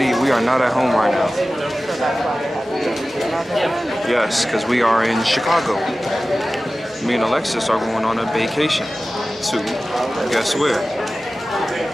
see, we are not at home right now. Yes, because we are in Chicago. Me and Alexis are going on a vacation to, guess where?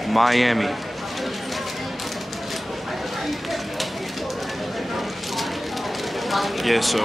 Miami. Yeah, so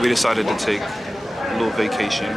we decided to take a little vacation.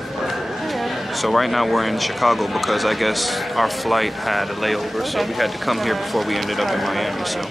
So right now we're in Chicago because I guess our flight had a layover, so we had to come here before we ended up in Miami. So,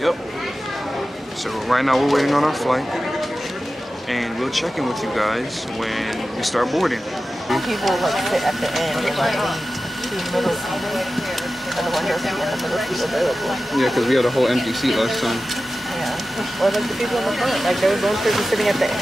yep. So right now we're waiting on our flight, and we'll check in with you guys when we start boarding. People like sit at the end and like need two middle seats and the window seat and the middle seat available. Yeah, because we had a whole empty seat last time. Yeah. Or like the people in the front. Like there was one person sitting at the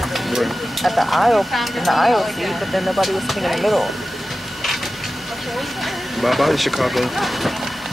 at the aisle in the aisle seat, but then nobody was sitting in the middle. Bye bye, Chicago.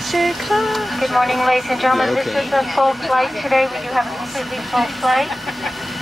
Chicago. Good morning, ladies and gentlemen. Yeah, okay. This is a full flight today. We do have a completely full flight.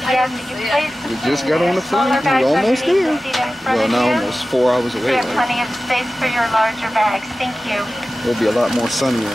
We ask that you place We just got on the smaller flight. bags We almost there. underneath the seat in front Well, now you. almost four hours away. We have Like, plenty of space for your larger bags. Thank you. it'll be a lot more sunnier,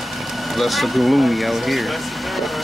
less gloomy out here.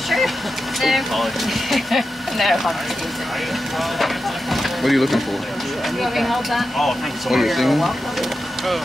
Sure. No. What are you looking for? You want me to hold that? Oh, you're singing? Oh,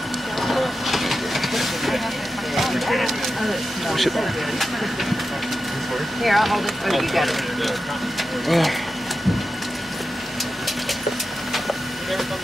shit. Here, I'll hold it. Oh, you got it.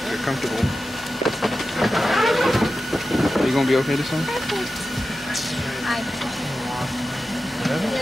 You're comfortable. Are you gonna be okay this time?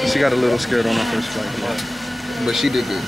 She got a little scared on her first flight, but she did good.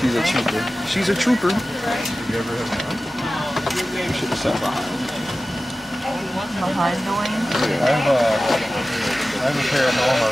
She's a trooper. She's a trooper. You Should have sat behind. Behind the wings. I have a, I have a pair of Alma.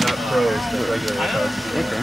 Not pros, but regular cars. Okay.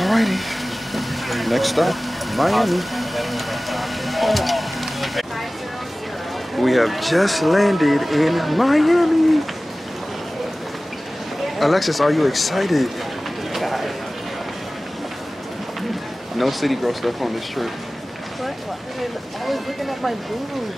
Alrighty. Next stop, Miami. We have just landed in Miami. Alexis, are you excited? No city girl stuff on this trip. What? I was looking at my boobs.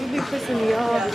You be pissing me off.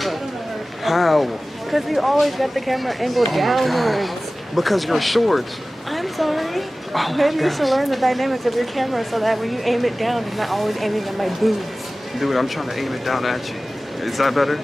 How? Because you always got the camera angled oh downwards. Because you're short. I'm sorry. Oh Maybe you should learn the dynamics of your camera so that when you aim it down, it's not always aiming at my boobs. Dude, I'm trying to aim it down at you. Is that better?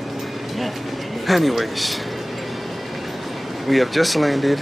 Yeah. Anyways, we have just landed.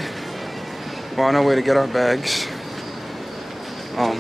We're on our way to get our bags. Um,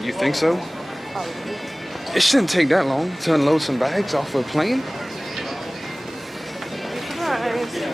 you think so? It shouldn't take that long to unload some bags off a plane.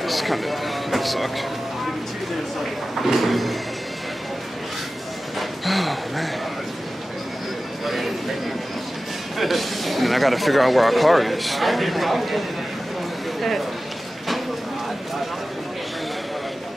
It's kind of sucks. Oh man. And I gotta figure out where our car is.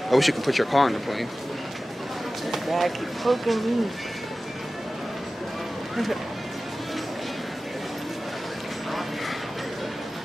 I wish you could put your car in the plane. Dad keep poking me.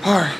All right.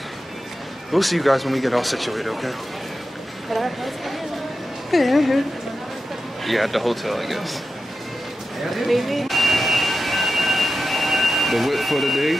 We'll see you guys when we get all situated, okay? But our husband. Yeah, at the hotel, I guess. Maybe. The whip for the day,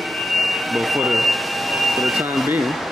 but for the for the time being.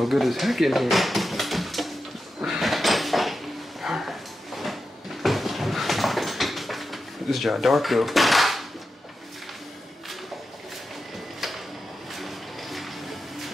Smell good as heck in here. This John dark though.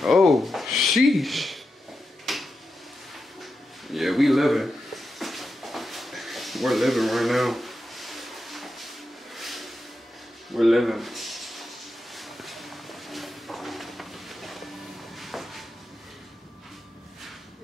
Oh, sheesh. Yeah, we living. We're living right now. We're living.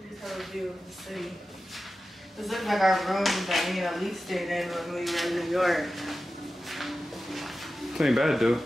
Here's how we do with the city. This looks like our room that me and Elise stayed in when we were in New York. This ain't bad though.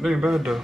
It ain't bad though.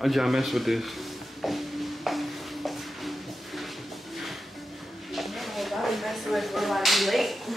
I just mess with this.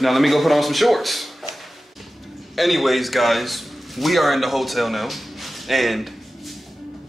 Now let me go put on some shorts. Anyways, guys, we are in the hotel now, and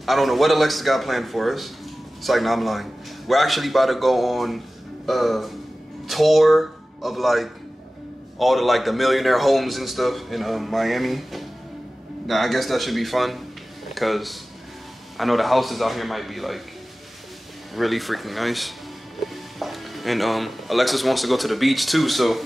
I don't know what Alexa got planned for us. It's like, no, I'm lying. We're actually about to go on a tour of like all the like the millionaire homes and stuff in um, Miami. Now I guess that should be fun because I know the houses out here might be like really freaking nice. And um, Alexis wants to go to the beach too, so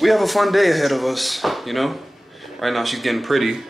we have a fun day ahead of us, you know? Right now she's getting pretty.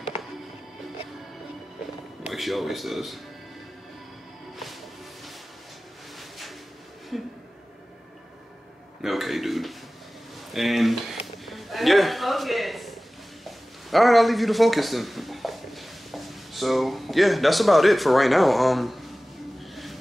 Like she always does. Okay, dude. And yeah. All right, I'll leave you to focus then. So yeah, that's about it for right now. Um,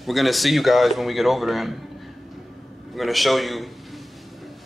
we're gonna see you guys when we get over there, and we're gonna show you,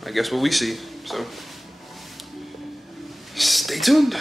I guess, what we see. So stay tuned.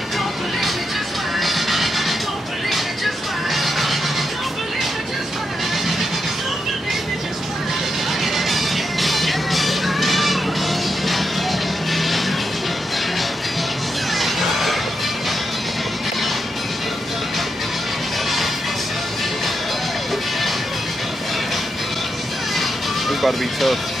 About to be tough.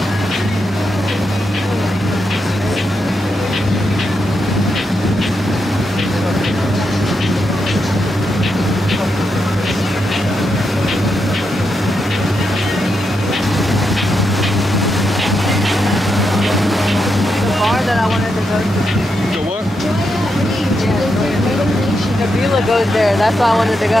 That's why I wanted to go.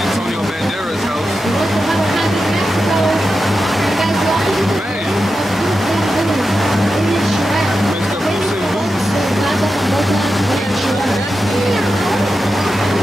Antonio Banderas' house.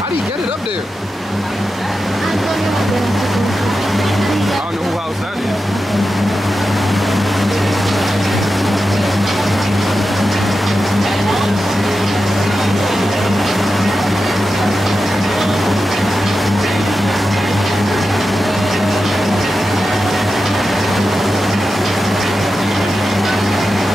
How do you get it up there? I don't know who house that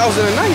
2009.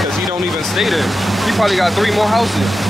Because he don't even stay there. He probably got three more houses.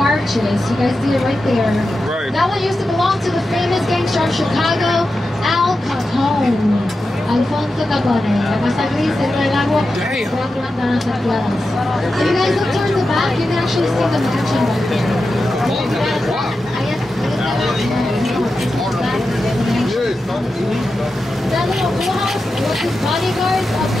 guys. Okay.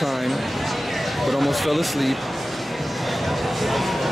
Time, but almost fell asleep.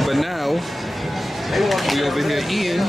But now, we over here eating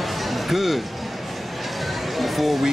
good before we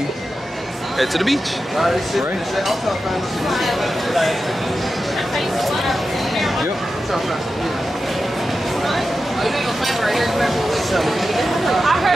head to the beach. Right? Yep.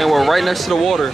And we're right next to the water.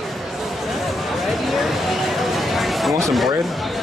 You want some bread?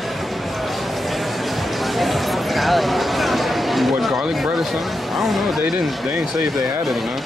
What garlic bread or something? I don't know. They didn't. They didn't say if they had it or not.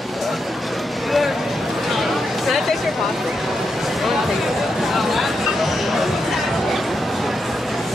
Can I taste your pasta?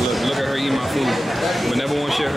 Look, look at her eat my food, but never want to share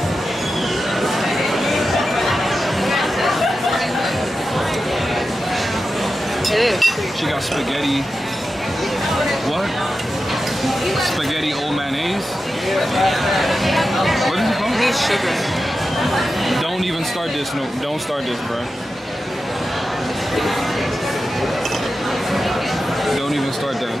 Start that.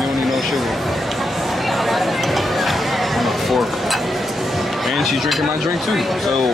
You don't need no sugar. On a fork. And she's drinking my drink too. So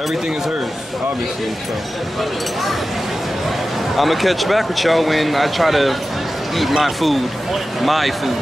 everything is hers, obviously. So I'm gonna catch back with y'all when I try to eat my food, my food.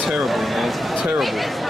Terrible, man. Terrible.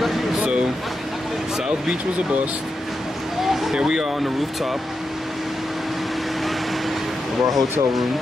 So, South Beach was a bust. Here we are on the rooftop of our hotel room.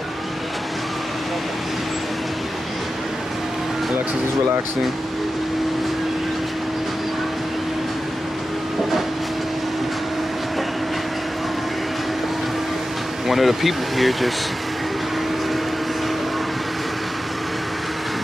Alexis is relaxing. One of the people here just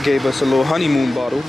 gave us a little honeymoon bottle.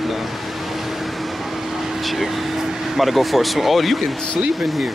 Like. I'm about to go for a swim. Oh, you can sleep in here.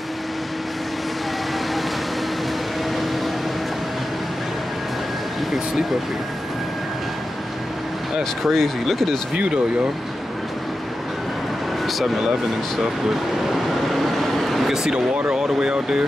You can sleep up here. That's crazy. Look at this view though, yo. 7-Eleven and stuff, but you can see the water all the way out there.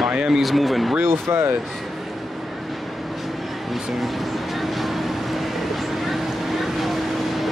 Miami's moving real fast. You?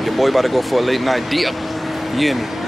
Your boy about to go for a late night dip. You hear me?